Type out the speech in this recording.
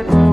good.